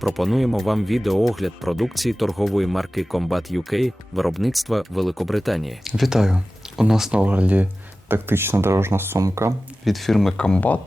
пропонуємо вам відеоогляд продукції торгової марки Combat UK виробництва Великобританії. Вітаю! У нас на огляді тактична дорожна сумка від фірми Combat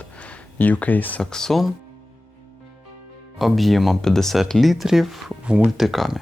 UK Saxon об'ємом 50 літрів в мультикамі.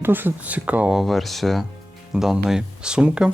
Досить цікава версія даної сумки.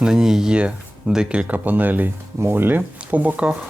На ній є декілька панелей молі по боках,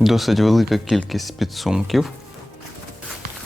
досить велика кількість підсумків.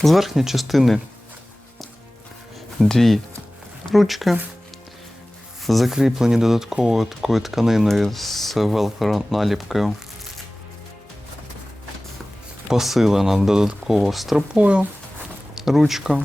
З верхньої частини дві ручки, закріплені додатковою такою тканиною з велкро наліпкою. Посилена додатково стропою ручка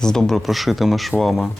з добре прошитими швами.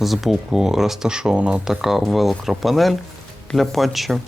Збоку розташована така велкро панель для патчів.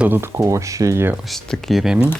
Додатково ще є ось такий ремінь.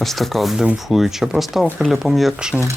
Ось така демпфуюча проставка для пом'якшення.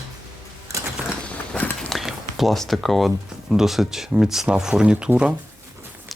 Пластикова досить міцна фурнітура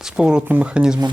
з поворотним механізмом.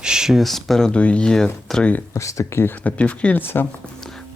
Ще спереду є три ось таких напівкільця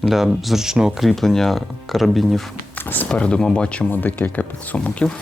для зручного кріплення карабінів. Спереду ми бачимо декілька підсумків.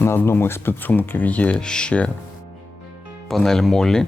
На одному із підсумків є ще панель Моллі.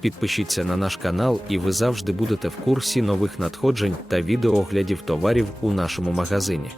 Підпишіться на наш канал, і ви завжди будете в курсі нових надходжень та відеооглядів товарів у нашому магазині.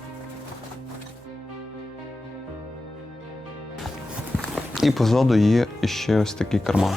І позаду є ще ось такий карман.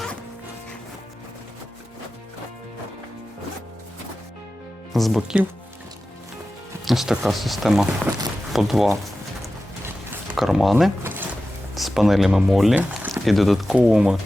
З боків ось така система по два кармани з панелями молі і додатковими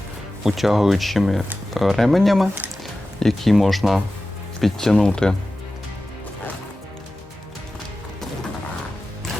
утягуючими е, ременями, які можна підтягнути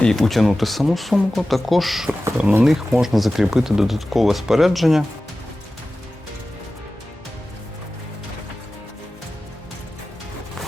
і утягнути саму сумку. Також е, на них можна закріпити додаткове спорядження.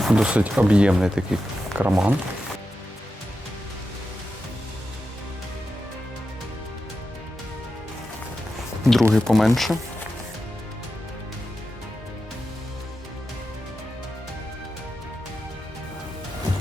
Досить об'ємний такий карман. Другий поменше.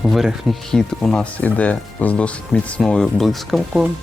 Верхній хід у нас іде з досить міцною блискавкою.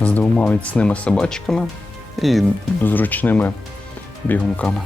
З двома міцними собачками і зручними бігунками.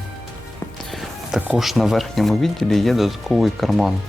Також на верхньому відділі є додатковий карман.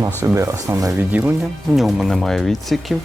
У нас іде основне відділення, в ньому немає відсіків.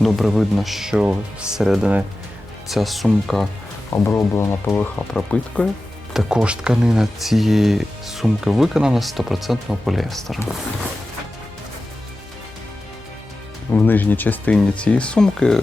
Добре видно, що зсередини ця сумка оброблена ПВХ пропиткою. Також тканина цієї сумки виконана з 100% поліестера. В нижній частині цієї сумки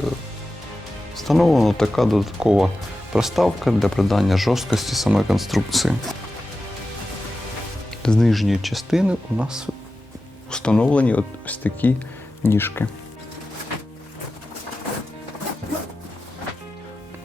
встановлена така додаткова проставка для придання жорсткості самої конструкції. З нижньої частини у нас встановлені ось такі ніжки.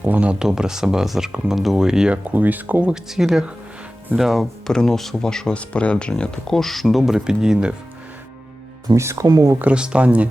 Вона добре себе зарекомендує як у військових цілях для переносу вашого спорядження, також добре підійде в міському використанні.